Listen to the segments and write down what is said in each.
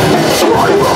I will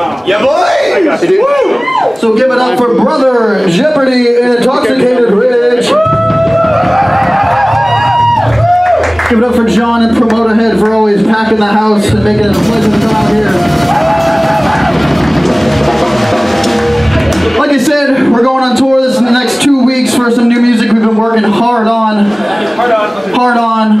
Hard on.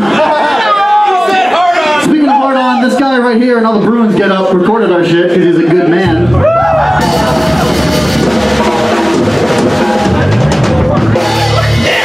Speaking of hard on, this guy right here and all the Bruins get up recorded our shit because he's a good man.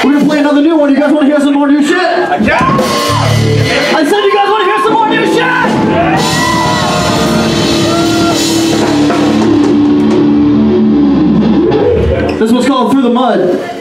We're gonna play another new one. You guys want to hear some more new shit? I said you guys want to hear some more new shit! This one's called Through the Mud.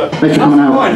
Sort of. Thanks for coming out.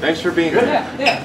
Thanks for being here. Yeah,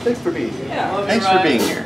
Thanks for being here. Yeah, Thanks for being here.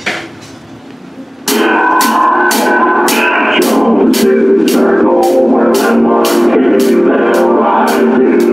Thank